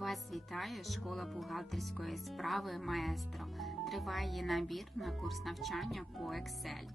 Вас вітає школа бухгалтерської справи Маестро. Триває набір на курс навчання по Excel.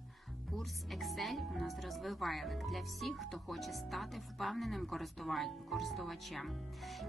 Курс Excel у нас розвивайлик для всіх, хто хоче стати впевненим користувачем.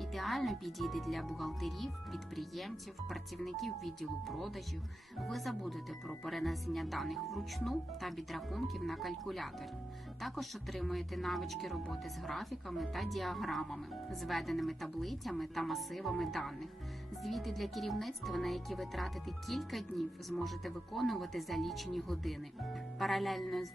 Ідеально підійде для бухгалтерів, підприємців, працівників відділу продажів. Ви забудете про перенесення даних вручну та підрахунків на калькуляторі. Також отримуєте навички роботи з графіками та діаграмами, зведеними таблицями та масивами даних. Звіти для керівництва, на які ви тратите кілька днів, зможете виконувати за лічені години. Паралельно з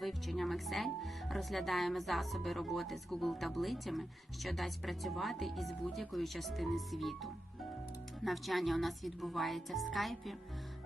вивченням Excel розглядаємо засоби роботи з Google таблицями, що дасть працювати із будь-якої частини світу. Навчання у нас відбувається в скайпі,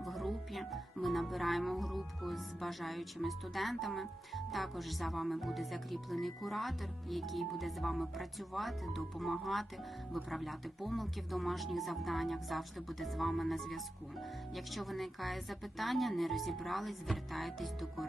в групі. Ми набираємо групку з бажаючими студентами. Також за вами буде закріплений куратор, який буде з вами працювати, допомагати, виправляти помилки в домашніх завданнях. Завжди буде з вами на зв'язку. Якщо виникає запитання, не розібрались, звертайтесь до куратора.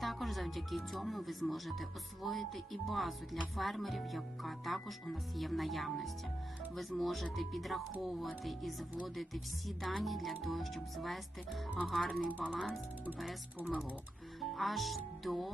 Також завдяки цьому ви зможете освоїти і базу для фермерів, яка також у нас є в наявності. Ви зможете підраховувати і зводити всі дані для того, щоб звести гарний баланс без помилок, аж до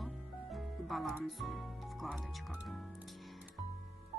балансу вкладочка.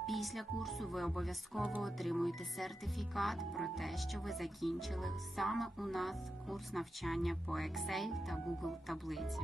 Після курсу ви обов'язково отримуєте сертифікат про те, що ви закінчили саме у нас курс навчання по Excel та Google таблиці.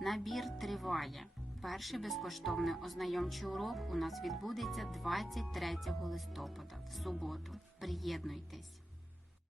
Набір триває. Перший безкоштовний ознайомчий урок у нас відбудеться 23 листопада в суботу. Приєднуйтесь!